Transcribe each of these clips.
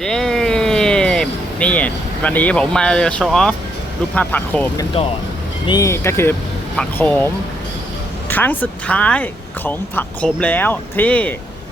เย้นี่วันนี้ผมมาโชว์ออฟรูปภาพผักโขมกันก่อน นี่ก็คือผักโขม ครั้งสุดท้ายของผักโขมแล้วที่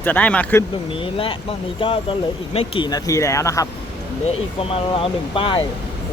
จะได้มาขึ้นตรงนี้ และตอนนี้ก็จะเหลืออีกไม่กี่นาทีแล้วนะครับเหลืออีกประมาณราวหนึ่งป้าย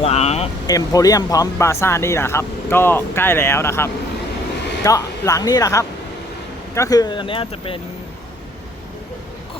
หลังเอ็มโพเรียมพร้อมบาซ่านี่แหละครับ ก็ใกล้แล้วนะครับ ก็หลังนี้แหละครับ ก็คืออันนี้จะเป็น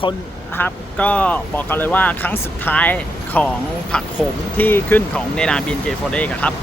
คนนะครับก็บอกกันเลยว่าครั้งสุดท้ายของผักโขมที่ขึ้นของเนนาบีนเกโฟเดกครับ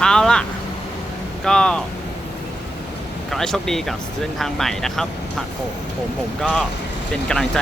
เอาล่ะ ก็ขอให้โชคดีกับเส้นทางใหม่นะครับ ผักโขมผมผมก็เป็นกำลังใจ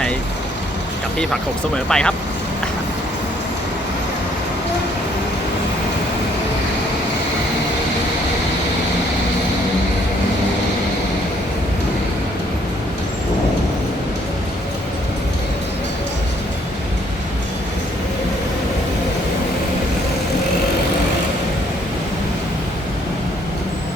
กับพี่ผักโขมเสมอไปครับ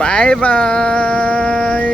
บายบาย